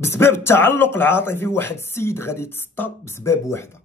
بسبب التعلق العاطفي واحد السيد غادي يتسطى بسبب وحده.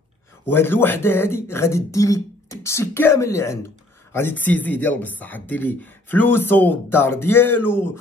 وهاد الوحده هادي غادي دي ليه داكشي كامل اللي عنده. غادي تسيزي ديال بصح دي ليه فلوسو الدار ديالو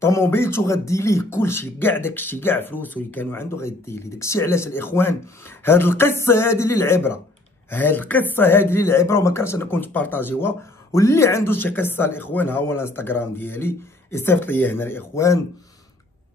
طوموبيلتو غدي ليه كلشي كاع داكشي كاع فلوسو اللي كانوا عنده غيدي ليه داكشي علاش الإخوان هاد القصة هادي للعبرة. هاد القصة هادي للعبرة وما كرهتش أنا كون تبارطاجيوها واللي عنده شي قصة الإخوان ها هو الإنستغرام ديالي. يصيفط ليا هنا الإخوان.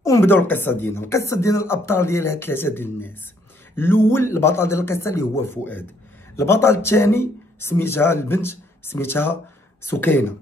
ونبداو القصة ديالنا. القصة ديال الأبطال ديالها ثلاثة ديال الناس. الأول البطل ديال القصة اللي هو فؤاد. البطل الثاني سميتها البنت سميتها سكينة.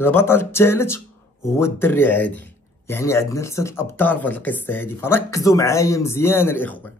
البطل الثالث هو الدري عادل. يعني عندنا ثلاثة الأبطال في هذه القصة هذه فركزوا معايا مزيان الإخوان.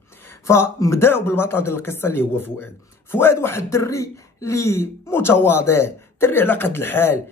فنبداو بالبطل ديال القصة اللي هو فؤاد. فؤاد واحد الدري اللي متواضع دري على قد الحال.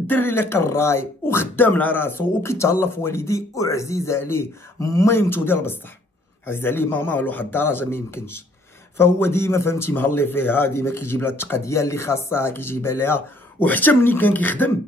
الدري اللي قراي وخدام على راسو وكيتهلا في والديه وعزيز عليه ميمتو ديال بصح. عزيز عليه ماما لواحد الدرجة ما يمكنش. فهو ديما فهمتي مهلي فيها ديما كيجيب لها التقديه اللي خاصها كيجيبها لها وحتى ملي كان كيخدم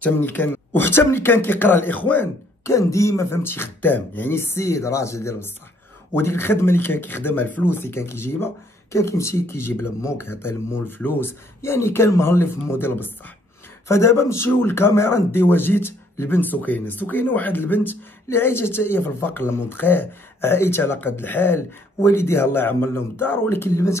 حتى ملي كان وحتى ملي كان كيقرأ الإخوان كان ديما فهمتي خدام. يعني السيد راجل ديال بصح. وديك الخدمة اللي كان كيخدمها الفلوس اللي كان كيجيبها كان كيمشي كيجيب لمو كيعطي لمو الفلوس. يعني كان مهلي في موديل بصح. فدابا نمشيو للكاميرا نديو جيت البنت سكينة. سكينة واحد البنت اللي عايشة حتى هي في الفقر المنطقة عائلتها على قد الحال والديها الله يعمر لهم الدار ولكن البنت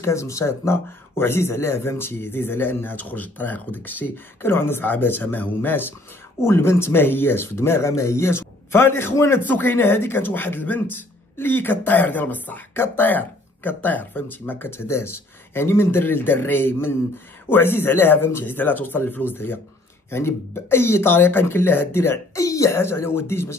كانت مشاطنة وعزيز عليها فهمتي؟ عزيز عليها إنها تخرج الطريق وداك الشيء. كانوا عندها صعاباتها ما هماش والبنت ما هياش في دماغها ما هياش. فالاخوان هاد سكينه هادي كانت واحد البنت اللي كطير ديال بصح كطير كطير فهمتي؟ ما كتهداش. يعني من دري لدري من وعزيز عليها فهمتي؟ عزيز عليها توصل الفلوس ديالها. يعني بأي طريقة يمكن لها دير أي حاجة على وديش باش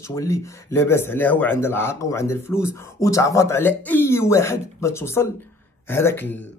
تولي لاباس عليها وعندها العاقة وعندها الفلوس وتعفط على أي واحد باش توصل هذاك ال...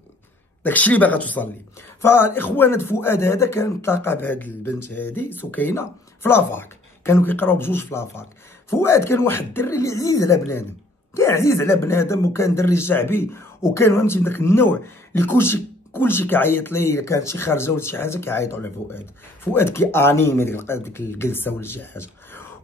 داكشي اللي باغا توصل ليه فالإخوان فؤاد هذا كان تلاقى بهاد البنت هادي سكينة في لافاك كانوا كيقراو بجوج في لافاك. فؤاد كان واحد الدري اللي عزيز على بنادم كان عزيز على بنادم وكان دري شعبي وكان فهمتي داك النوع اللي كلشي كلشي كيعيط ليه كانت شي خارجة ولا شي حاجة كيعيطوا على فؤاد. فؤاد كيانيمي ديك ديك الجلسة ولا شي حاجة.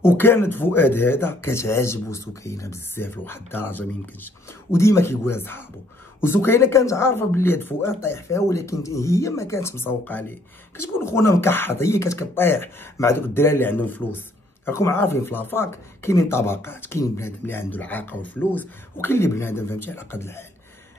وكانت فؤاد هذا كتعجبو سكينه بزاف لواحد الدرجة ما يمكنش. وديما كيقولها لصحابو وسكينة كانت عارفة بلي هاد فؤاد طايح فيها ولكن هي ما كانت مسوقة عليه كتقول خونا مكحط هي كانت كطيح مع دوك الدراري اللي عندهم فلوس. راكم عارفين في la fac كاينين طبقات كاين بنادم اللي عنده العاقة والفلوس وكاين اللي بنادم فهمتي على قد الحال.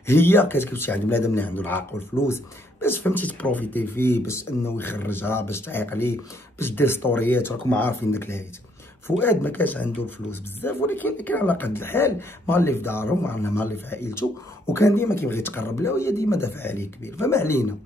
هي كتمشي عند بنادم اللي عنده العاق والفلوس. باش فهمتي تبروفيتي فيه باش انه يخرجها باش تعيق ليه باش دير ستوريات راكم عارفين داك الهيت فؤاد ما كانش عنده الفلوس بزاف ولكن كان على قد الحال مالي في دارهم ولا مالي في عائلته وكان ديما كيبغي يتقرب لها وهي ديما دافعة عليه كبر. فما علينا.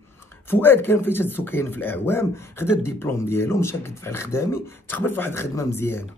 فؤاد كان فايت سكينة في الأعوام خدا الدبلوم ديالو مشى كيدفع للخدامي تقبل في واحد الخدمة مزيانة.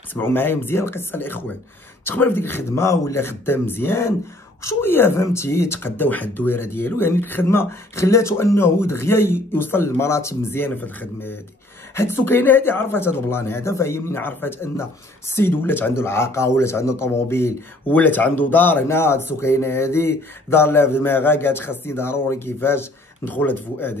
سمعوا معايا مزيان القصة الاخوان تقبل في ديك الخدمة ولا خدام مزيان شوية فهمتي تقدا واحد الدويرة ديالو يعني الخدمة خلاتو أنه دغيا يوصل لمراتب مزيانة في الخدمة هذه هاد السكينة هادي عرفت هاد ال plan هذا فهي من عرفت أن السيد ولات عنده العاقة ولات عنده طوموبيل ولات عنده دار هنا هاد السكينة هادي دار لها في دماغها قالت خاصني ضروري كيفاش ندخل هاد فؤاد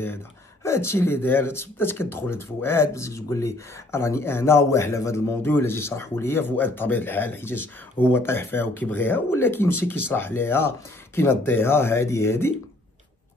هذا. هادشي اللي دارت بدات كتدخل هاد فؤاد باش تقول لي راني أنا واحله في هذا الموضوع ولا جي يشرحوا لي فؤاد بطبيعة الحال حيت هو طايح فيها وكيبغيها ولا كيمشي كيشرح ليها كينضيها هادي هادي.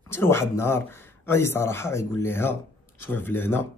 حتى واحد النهار غادي صراحة غيقول لها شوفي فلانه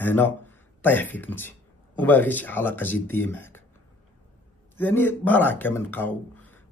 أنا طايح فيك انت وباغي شي علاقة جدية معاك. يعني بركة من نبقاو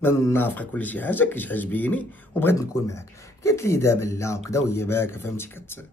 من نافقك ولا شي حاجة كتعجبيني وبغيت نكون معاك. قالت لي دابا لا وكذا وهي باكة فهمتي؟ كت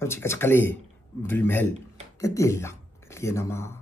فهمتي؟ كتقليه بالمهل. قالت لي لا؟ قالت لي أنا ما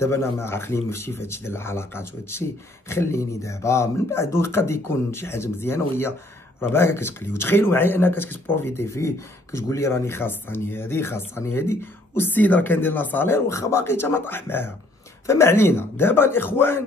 دابا أنا ما عقلي ماشي في هادشي ديال العلاقات وهادشي. خليني دابا من بعد قد يكون شي حاجة مزيانة وهي راه باكا كتقلي وتخيلوا معايا انها كتبروفيتي فيه كتقول لي راني خاصني هادي خاصني هادي. والسيد راه كندير لها صالير واخا باقي حتى ما طاح معاها. فما علينا. دابا الإخوان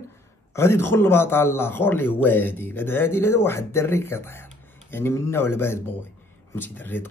غادي يدخل البطل الآخر اللي هو هادي. هذا هادي هذا واحد الدري كيطير يعني من نوع ال bad boy. فهمتي؟ دري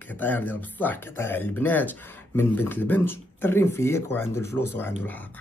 كيطير ديال بصح كيطير على البنات من بنت لبنت. درين فيك وعنده الفلوس وعنده العاقه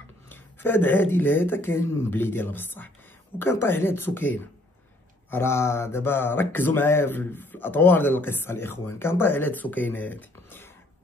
فهاد عادل هذا كان بلي ديال بصح. وكان طايح لهاد سكينه راه دابا ركزوا معايا في الأطوار ديال القصة الإخوان. كان طايح لهاد سكينه هادي.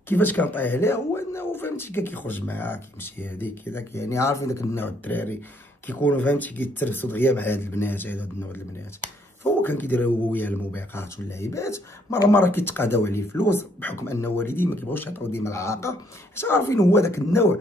كيفاش كان طايح ليها؟ هو إنه فهمتي كيخرج معاها كيمشي هاديك كذاك يعني عارفين داك النوع الدراري. كيكونوا فهمتي كيتربسوا دغيا مع هاد البنات هاد النوع البنات. فهو كان كيدير هو ويا الموبقات واللعيبات مرة مرة كيتقاداو عليه الفلوس بحكم أن والديه ما كيبغوش يعطيو ديما العاقة. حيت عارفين هو داك النوع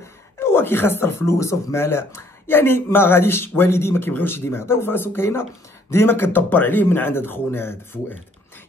هو كيخسر فلوسه في مالا. يعني ما غاديش والديه ما كيبغيوش ديما يعطيو فسكينه ديما كتدبر عليه من عند خونا فؤاد.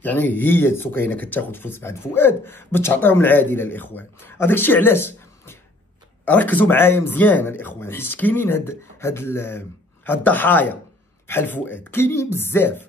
يعني هي سكينة كتاخذ فلوس بعد فؤاد باش تعطيهم العادلة الاخوان هذاك الشيء علاش؟ ركزوا معايا مزيان الإخوان. حيت كاينين هاد هاد هاد الضحايا بحال فؤاد. كاينين بزاف.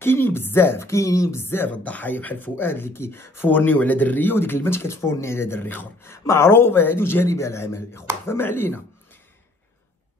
كاينين بزاف. كاينين بزاف الضحايا بحال فؤاد اللي كيفورنيو على دريه وديك البنت كتفورني على دري اخر معروفة هذه وجانبها العمل الإخوان. فما علينا.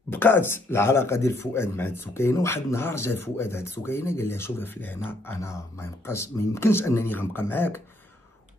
بقات العلاقة ديال فؤاد مع سكينه واحد النهار جا فؤاد هاد سكينه قال لها شوف فلانة أنا ما يبقاش ما يمكنش أنني غنبقى معاك.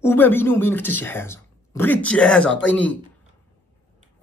وما بيني وبينك حتى شي حاجة. بغيت شي حاجة عطيني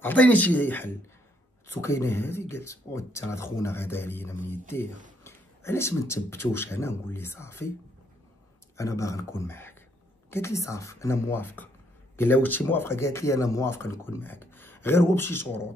عطيني شي حل. سكينة هذه؟ قالت وانت هاد خونا غدا علينا من يديه علاش ما نتبتوش أنا؟ نقول لي صافي أنا باغي نكون معاك. قالت لي صافي أنا موافقة. قال لها واش موافقة؟ قالت لي أنا موافقة نكون معاك. غير هو بشي شروط.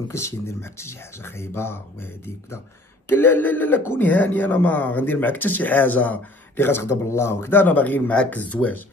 ميمكنش ندير معاك حتى شي حاجة خايبة وهادي كدا. قال لا لا لا كوني هاني أنا ما غندير معاك حتى شي حاجة اللي غتغضب الله وكذا أنا باغي معاك الزواج.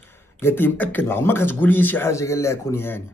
قالت لي مأكد عمرك غتقول لي شي حاجة. قال لها كوني هاني.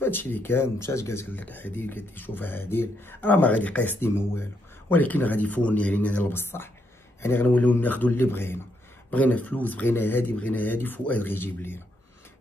فهادشي اللي كان مشات قالت لك عادل قالت لي شوف عادل أنا ما غادي قيسني ما والو. ولكن غادي يفوني علينا ديال بصح. يعني غنوليو ناخدو اللي بغينا. بغينا فلوس بغينا هادي بغينا هادي فؤاد غيجيب لينا.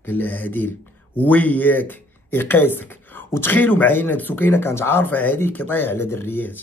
قال لها عادل وياك يقيسك. وتخيلوا معايا هاد سكينه كانت عارفة هادي كيطيح على دريات.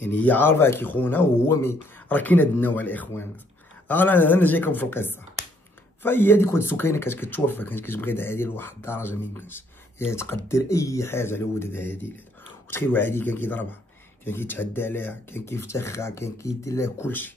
يعني هي عارفة كيخونها وهو مي. راه كاين هاد النوع الإخوان. أنا أنا جايكم في القصة. فهي هذيك هاد سكينه كانت كتوفى كانت كتبغي هادي لواحد الدرجة ما يمكنش. تقدر أي حاجة على ولد هادي وتخيلوا عادي كان كيضربها كان كيتعدى عليها كان كيفتخها كان كيدير لها كلشي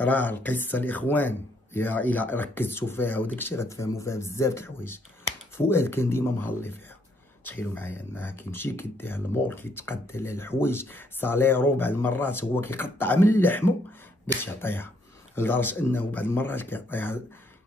راه القصة الإخوان يا إلى ركزتوا فيها وداك الشيء غتفهموا فيها بزاف د الحوايج. فؤاد كان ديما مهلي فيها. تخيلوا معايا انه كيمشي كيديها المور كيتقدى لها الحوايج صاليرو بعض المرات هو كيقطع من لحمه باش يعطيها. لدرجة أنه بعض المرات كيعطيها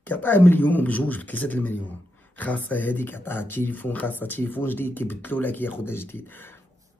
كيعطيها مليون بجوج بثلاثة المليون. خاصة هذيك كيعطيها تليفون خاصة تليفون جديد كيبدلوا لها كياخذها جديد.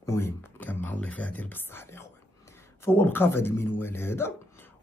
المهم كان مهلي فيها ديال بصح الاخوان فهو بقى في هذا المنوال هذا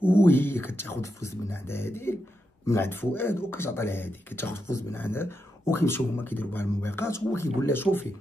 وهي كتاخذ الفلوس من عند هادي من عند فؤاد وكتعطي لها هادي. كتاخذ الفلوس من عندها وكيمشيو هما كيديروا بها الموبقات وهو كيقول لها شوفي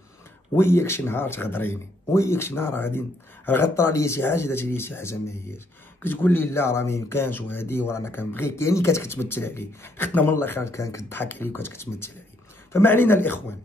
وياك شي نهار تغدريني وياك شي نهار غادي راه ليا شي حاجة درتي ليا شي حاجة ما هياش. كتقول لي لا راه ما يمكنش وهادي ورانا كنبغيك يعني كانت كتمثل عليه. اختنا من الآخر كانت كتضحك عليه وكانت كتمثل عليه. فما علينا الإخوان.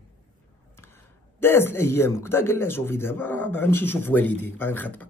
داز الأيام وكذا قال لها شوفي دابا باغي نمشي نشوف والديك باغي نخطبك.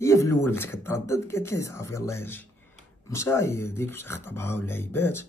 هي في الأول بدات كتردد قالت لي صافي الله يجي مشى هي ديك مشى خطبها والعيبات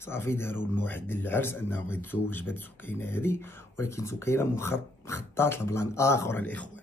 صافي داروا الموعد ديال العرس انه غيتزوج بهاد سكينة هادي ولكن سكينة مخطط لبلان آخر الإخوان.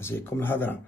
جايكم الهضره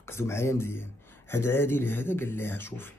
ركزوا معايا مزيان. هاد عادل هذا قال لها شوفي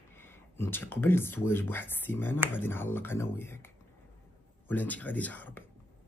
أنت قبل الزواج بواحد السيمانة غادي نعلق أنا وياك. ولا أنت غادي تهربي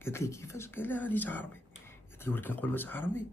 قالت لي كيفاش؟ قال لها غادي تهربي قالت لي ولكن قبل ما تهربي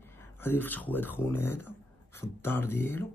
غادي يفتح واد خونا هذا في الدار ديالو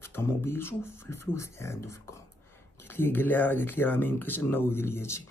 في الطوموبيل شوف الفلوس اللي عنده في الكون قالت لي قال لها قالت لي راه ما يمكنش أنه يدير لي هادشي.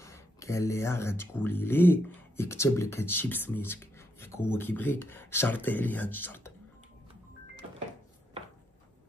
قال لها غتقولي ليه؟ يكتب لك هادشي بسميتك. ياك هو كيبغيك شرطي عليه هاد الشرط.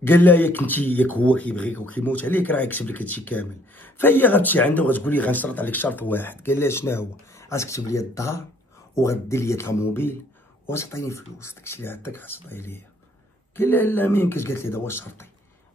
قال لها ياك انت ياك هو كيبغيك وكيموت عليك راه يكتب لك هادشي كامل. فهي غتمشي عنده وغتقول لي غنشرط عليك شرط واحد. قال لها شنو هو؟ غتكتب لي الدار وغدير لي الطوموبيل وغتعطيني فلوس داكشي اللي عندك غتعطيه ليا قال لها لا ما يمكنش. قالت لي هذا هو شرطي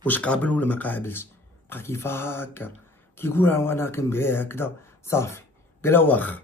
واش قابل ولا ما قابلش؟ بقى كيف هكا. كيقول أنا كنبغيها هكذا. صافي. قال لها واخا.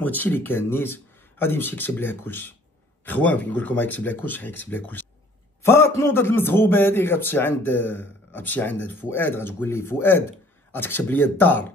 وهادشي اللي كان نيت غادي يمشي يكتب لها كلشي. خوان كنقول لكم غيكتب لها كلشي غيكتب لها كلشي. فاطنوض هاد المزغوبة هادي غتمشي عند غتمشي عند فؤاد غتقول ليه فؤاد غتكتب لي الدار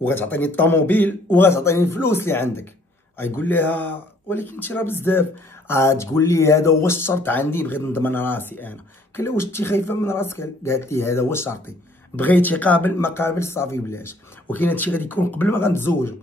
وغتعطيني الطوموبيل وغتعطيني الفلوس اللي عندك. غيقول لها ولكن انت راه بزاف. غتقول لي هذا هو الشرط عندي بغيت نضمن راسي أنا. قال لها واش انت خايفة من راسك؟ قالت لي هذا هو شرطي بغيتي قابل ما قابل صافي بلاش ولكن هادشي غادي يكون قبل ما غنتزوجوا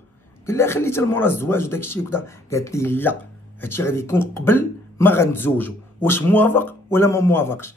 قال لها خليتها لمورا الزواج وداك الشيء وكذا. قالت لي لا هادشي غادي يكون قبل ما غنتزوجوا واش موافق ولا ما موافقش.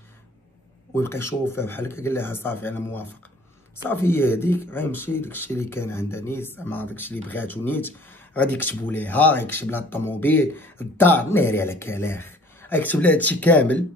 ويبقى يشوف فيها بحال هكا قال لها صافي أنا موافق. صافي هي هذيك غيمشي داكشي اللي كان عندها نيت زعما داكشي اللي بغاتو نيت غادي يكتبوا ليها غيكتب لها الطوموبيل الدار ناري على كلاخ غيكتب لها هادشي كامل.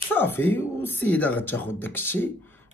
صافي والسيدة غتاخد داكشي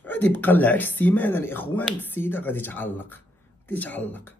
غادي يبقى العكس السيمانه الإخوان السيدة غادي تعلق. غادي تعلق.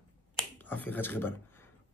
صافي غتغبر.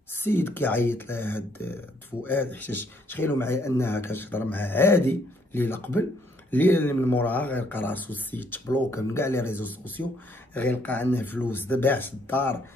السيد كيعيط لها هاد فؤاد حيت تخيلوا معايا أنها كتهضر مع هادي اللي قبل اللي من موراها غيلقى راسو السيد تبلوكا من كاع les réseaux sociaux غيلقى عندنا فلوس باعت الدار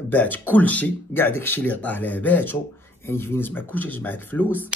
باعت كلشي كاع داكشي اللي عطاه لها باتو يعني فين جمع كلشي جمعت الفلوس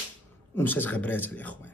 ومشات غبرات الإخوان.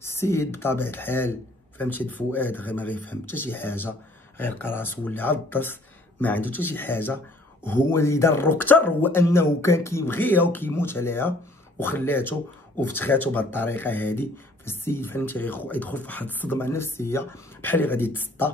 السيد بطبيعة الحال فهمتي فؤاد غير ما غيفهم حتى شي حاجة غيلقى راسو ولا عطس ما عنده حتى شي حاجة هو اللي ضرو كثر هو أنه كان كيبغيها وكيموت عليها وخلاتو وفتخاتو بهاد الطريقة هادي. فالسيد فهمتي غيدخل في واحد الصدمة نفسية بحال اللي غادي يتصدى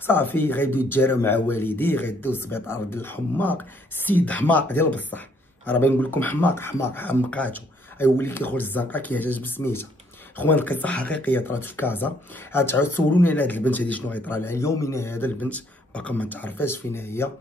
صافي غيبداو يتجاراو مع والديه غيديو السبيطار ديال الحماق السيد حماق ديال بصح. راه بنقول لكم حماق حماق حمقاتو. ايولي كيخرج الزنقة كيهتاج بسميتها. اخوان القصة حقيقية طرات في كازا. عاد تعاود تسولوني على هاد البنت هادي شنو غيطرا لها. اليوم هذا البنت باقا ما تعرفاش فين هي.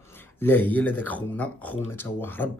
لا هي لا داك خونا خونا تا هو هرب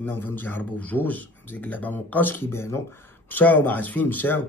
لأنهم فهمتي هربوا بجوج فهمتي اللعبه مابقاوش كيبانو مشاو ما عرفت فين مشاو.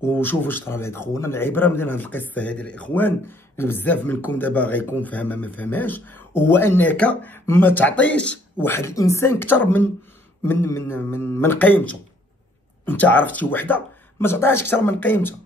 وشوفوا اش طرا لهاد خونا العبرة من هاد القصة هادي الإخوان بزاف منكم دابا غيكون فاهمها ما فهمهاش. هو أنك ما تعطيش واحد الإنسان أكثر من من من من, من قيمته. أنت عرفت شي وحدة ما تعطيهاش أكثر من قيمتها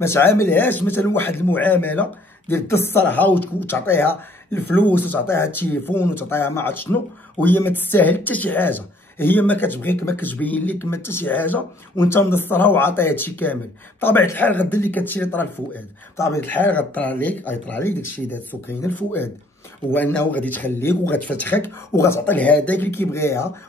ما تعاملهاش مثلا واحد المعاملة تصلها وتعطيها الفلوس وتعطيها التليفون وتعطيها ما عرفت شنو وهي ما تستاهل حتى شي حاجة. هي ما كتبغيك ما كتبين لك ما حتى شي حاجة وأنت منصرها وعاطيها هادشي كامل. بطبيعة الحال غدير لك هادشي اللي طرا لفؤاد بطبيعة الحال غطرا لك غيطرا لك داكشي اللي دات سكينه لفؤاد هو انه غادي تخليك وغتفتحك وغتعطي لها هذاك اللي كيبغيها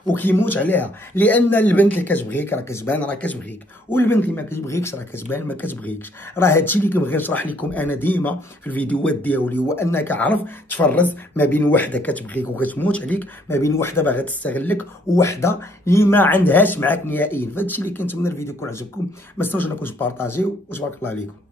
وكيموت عليها. لأن البنت اللي كتبغيك راه كتبان راه كتبغيك. والبنت اللي ما كتبغيكش راه كتبان ما كتبغيكش. راه هادشي اللي كنبغي نشرح لكم أنا ديما في الفيديوهات ديالي هو أنك عرف تفرز ما بين وحدة كتبغيك وكتموت عليك ما بين وحدة باغا تستغلك ووحدة اللي ما عندهاش معاك نهائيا. فهادشي اللي كنتمنى الفيديو يكون عجبكم. ما تنساوش إنكم تبارطاجيو وتبارك الله عليكم.